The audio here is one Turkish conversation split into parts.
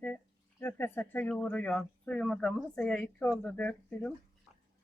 Şimdi döke saça yoğuruyorum. Suyumu da masaya iki oldu döktüm.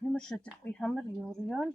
Yumuşacık bir hamur yoğuruyorum.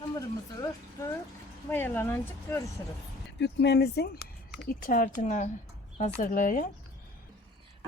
Hamurumuzu örttük. Mayalanınca görüşürüz. Bükmemizin iç harcını hazırlayın.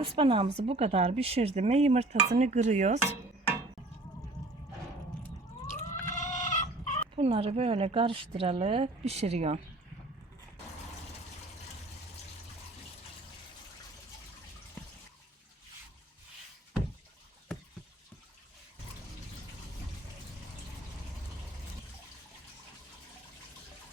Ispanağımızı bu kadar pişirdim. ve Yumurtasını kırıyoruz. Bunları böyle karıştırarak pişiriyorum.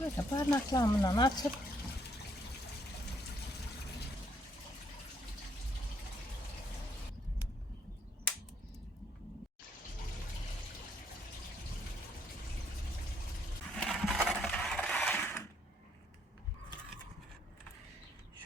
Böyle parmaklarımla açıp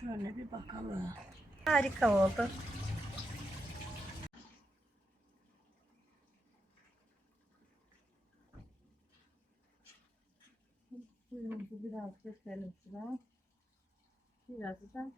Şöyle bir bakalım. Harika oldu. Suyumuzu biraz dökelim şuraya. Biraz da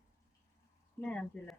mendile.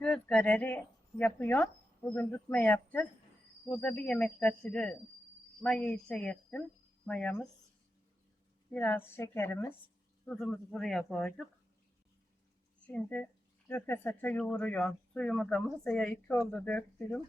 Göz kararı yapıyor. Bugün tutma yapacağız. Burada bir yemek kaşığı mayayı şey. Mayamız. Biraz şekerimiz. Tuzumuzu buraya koyduk. Şimdi döke saça yoğuruyorum. Suyumu da masaya iki oldu döktüm.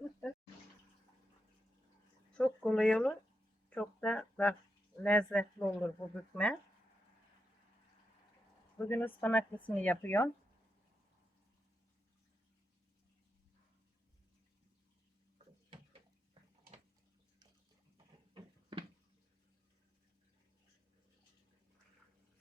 Çok kolay olur. Çok da lezzetli olur bu bükme. Bugün ıspanaklısını yapıyorum.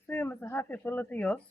Suyumuzu hafif ılıtıyoruz.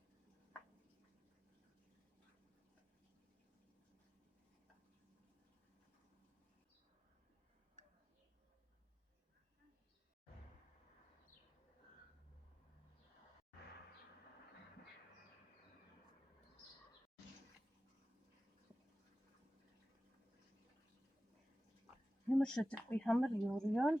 Yumuşacık bir hamur yoğuruyorum.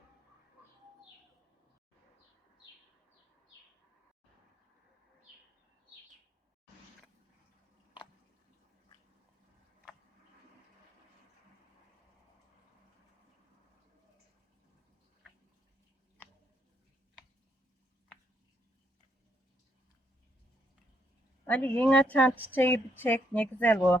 Ali yeni açan çiçeği bir çek. Ne güzel o.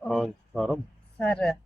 Aa, sarım. Sarı.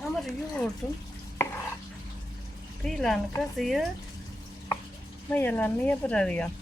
Hamuru yoğurdum. Kıyılarını kazıyıp mayalanmaya bırakıyorum.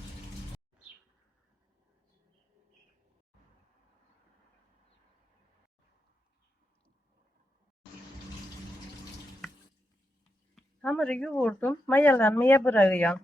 hamuru yoğurdum. Mayalanmaya bırakıyorum.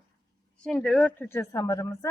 Şimdi örteceğiz hamurumuzu.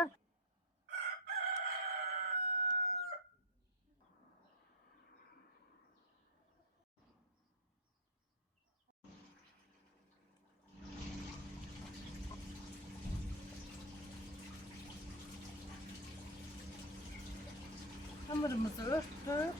Hamurumuzu örttük.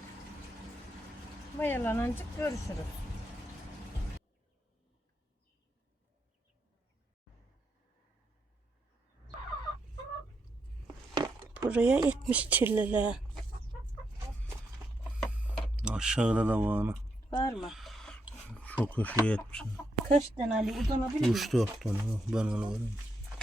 Mayalanınca görüşürüz. Buraya 70 çilliler. Aşağıda da var. Var mı? Şu köşeye etmiş. Kaç tane Ali uzanabilir mi? 3-4 tane. Ben onu vereyim.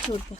Dur bak.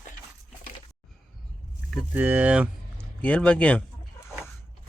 Kızım. Gel bakayım.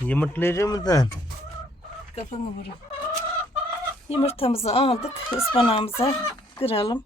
Yumurtlayacak mısın? Kafamı vurun. Yumurtamızı aldık. ıspanağımıza kıralım.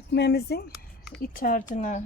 Bükmemizin iç harcını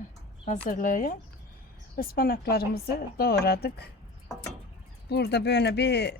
hazırlayın. Ispanaklarımızı doğradık. Burada böyle bir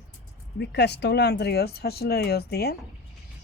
birkaç dolandırıyoruz, haşlıyoruz diye.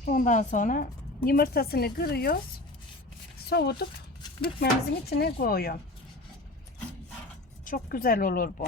Ondan sonra yumurtasını kırıyoruz. Soğutup bükmemizin içine koyuyorum. Çok güzel olur bu.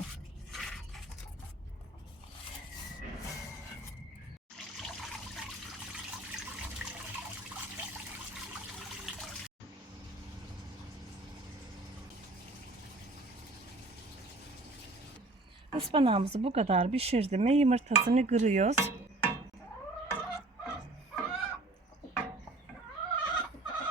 Ispanağımızı bu kadar pişirdi mi yumurtasını kırıyoruz.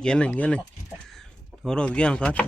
Gelin gelin. Horoz gel kaçma.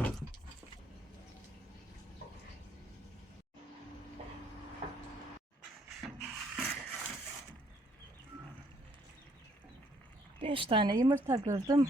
Beş tane yumurta kırdım.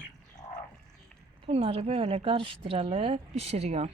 Bunları böyle karıştırarak pişiriyorum.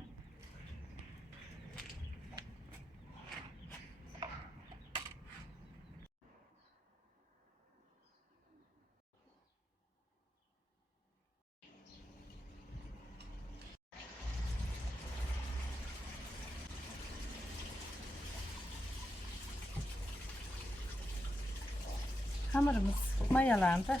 Hamurumuz mayalandı.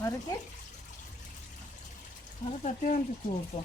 Arı gel. Arı da döndü durdu.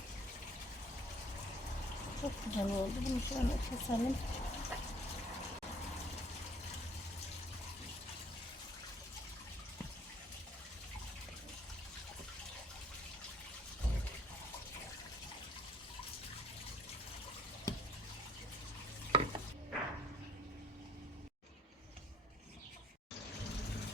Çok güzel oldu. Bunu şöyle keselim.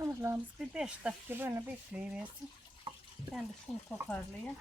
Hamurlarımız bir 5 dakika böyle bekleyiversin. Ben de şunu toparlayayım.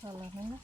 Kalanını.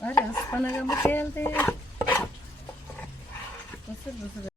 Var ya ıspanağımız geldi. Nasıl nasıl?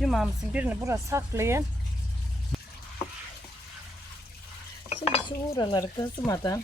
Yumağımızın birini buraya saklayın. Şimdi şu uğraları kazımadan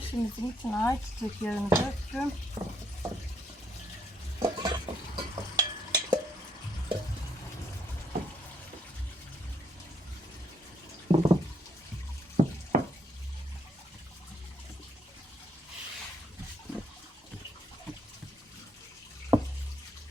Ateşimizin içine ayçiçek yağını döktüm.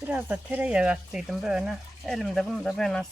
Biraz da tereyağı attıydım böyle. Elimde bunu da böyle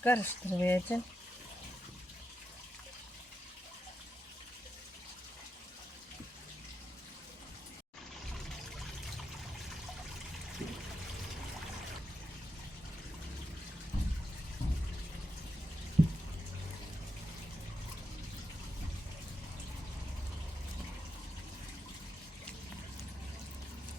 karıştırıvereceğim.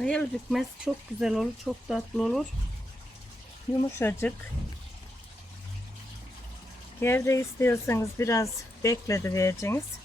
Mayalı bükmez çok güzel olur, çok tatlı olur. Yumuşacık. Yerde istiyorsanız biraz bekletivereceğiniz.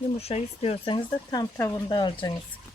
Yumuşa istiyorsanız da tam tavında alacaksınız.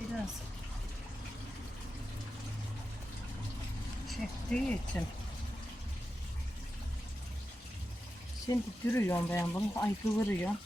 Biraz. Çektiği için. Şimdi dürüyorum ben bunu. Ay kıvırıyorum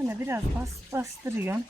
Böyle biraz bas, bastırıyorum.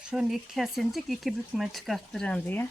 Şöyle iki kesincik iki bükme çıkarttıran diye.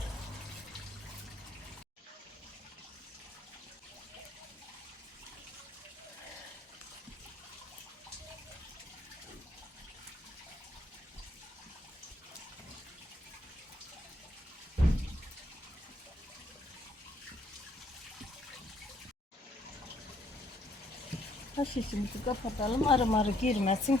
Taş işimizi kapatalım. Arı marı girmesin.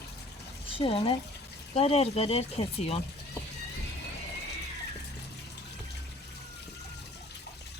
Şöyle garer garer kesiyorum.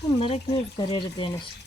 Bunlara göz gareri denir.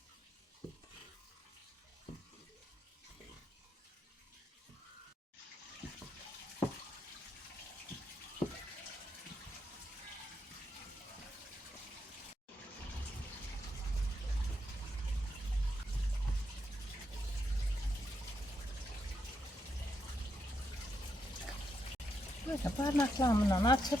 Böyle parmaklarımla açıp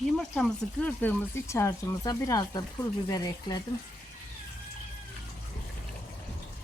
yumurtamızı kırdığımız iç harcımıza biraz da pul biber ekledim.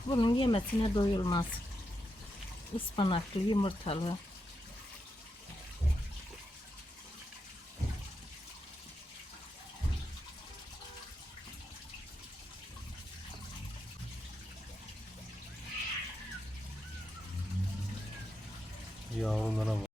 Bunun yemesine doyulmaz. Ispanaklı, yumurtalı. Yavrulara bak.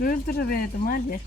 Öldürüverdim hadi.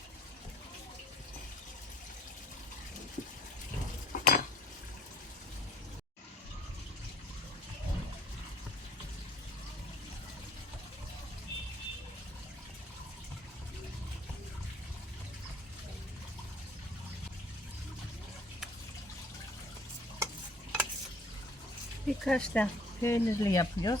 Birkaç da peynirli yapıyoruz.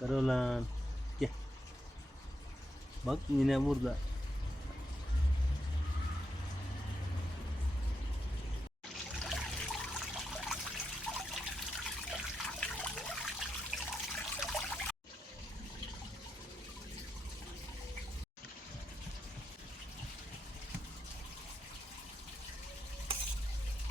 Karolan. Gel. Bak yine burada.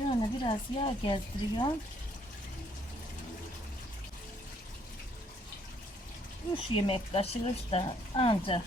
Şöyle biraz yağ gezdiriyorum. Üç yemek kaşığı da anca.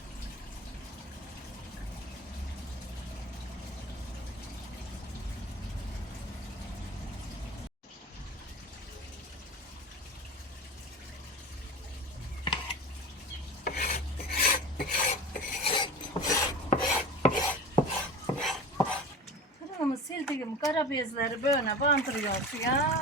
Bezleri böyle bandırıyor ya.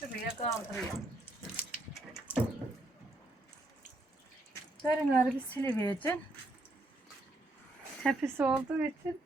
Şuraya kaldırıyorum. Karınları bir silivereceğim. Tepisi olduğu için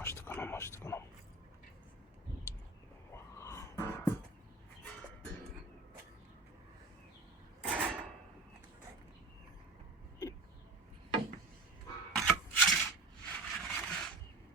Açtık anam açtık anam.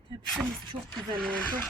Tepsimiz çok güzel oldu.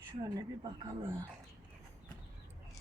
Şöyle bir bakalım.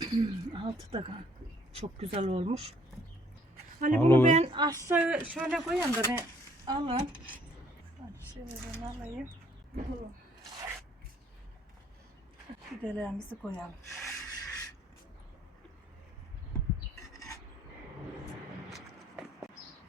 Altı da çok güzel olmuş. Hani bunu ben aşağı şöyle koyayım da ben alın. Şöyle alayım. Bu. Fidelerimizi koyalım.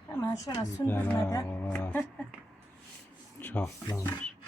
Hemen şöyle sündürmeden Çatlamış.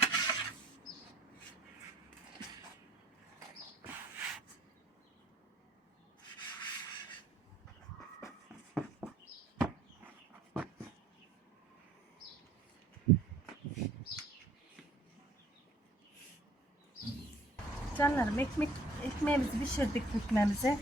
Canlarım ekmek ekmeğimizi pişirdik bükmemizi.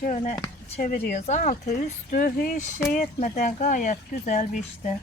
Şöyle çeviriyoruz. Altı üstü hiç şey etmeden gayet güzel pişti.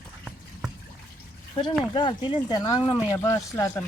Fırının gal dilinden anlamaya başladım.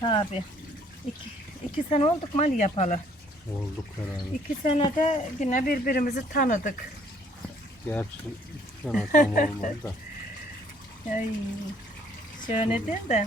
Tabi. İki, iki sene olduk mal yapalı. Olduk herhalde. İki senede yine birbirimizi tanıdık. Gerçi üç sene tam olmadı da. Ay, şöyle değil de.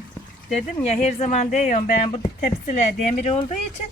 Dedim ya her zaman diyorum ben bu tepsiler demir olduğu için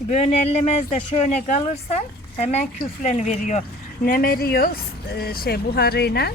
böyle ellemez de şöyle kalırsa hemen küflen veriyor. Nemeriyor e, şey buharıyla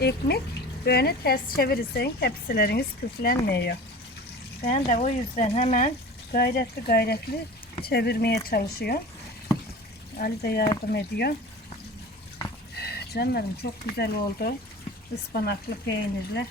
ekmek böyle ters çevirirseniz tepsileriniz küflenmiyor. Ben de o yüzden hemen gayretli gayretli çevirmeye çalışıyorum. Ali de yardım ediyor. Canlarım çok güzel oldu. Ispanaklı peynirli.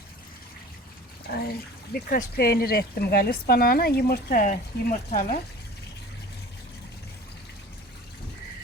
Ay, birkaç peynir ettim galiba. Ispanağına yumurta, yumurtalı.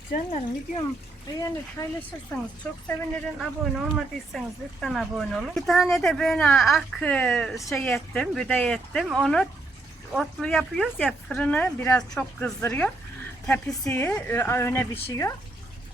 Canlarım videomu beğenir paylaşırsanız çok sevinirim. Abone olmadıysanız lütfen abone olun. Bir tane de ben ak e, şey ettim, büde ettim. Onu otlu yapıyoruz ya fırını biraz çok kızdırıyor. Tepsiyi e, öne pişiyor.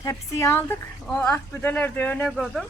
Tepsiyi aldık. O ak büdeleri de öne koydum.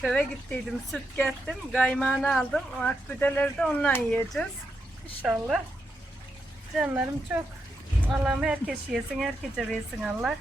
Köye gittiydim, süt getirdim, kaymağını aldım. O akbüdeleri de ondan yiyeceğiz. İnşallah. Canlarım çok. Allah'ım herkes yesin, herkese versin Allah.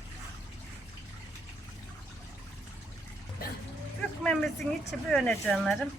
Bükmemizin içi böyle canlarım.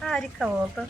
Harika oldu.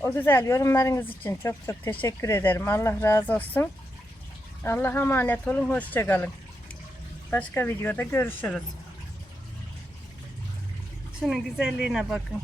O güzel yorumlarınız için çok çok teşekkür ederim. Allah razı olsun. Allah'a emanet olun. Hoşçakalın. Başka videoda görüşürüz. Şunun güzelliğine bakın.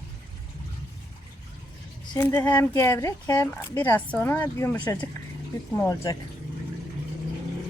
Şimdi hem gevrek hem biraz sonra yumuşacık bükme olacak.